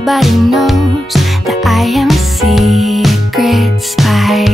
Nobody knows that I am a secret spy.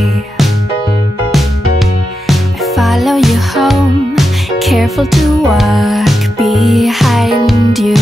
I follow you home, careful to walk behind you.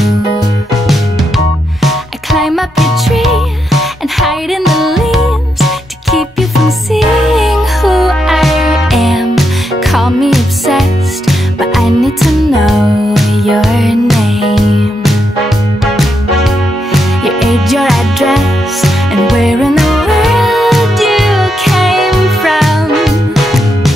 I climb up your tree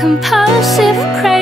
compulsive crazy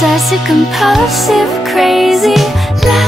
obsessive compulsive crazy. La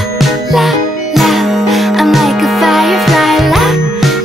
la la. I'm like a firefly. La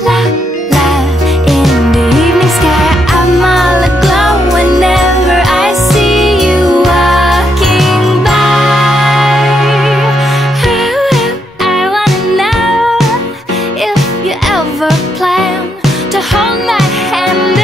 la la. In the evening sky I'm all aglow whenever I see you walking by. I wanna know if you ever plan to hold my hand.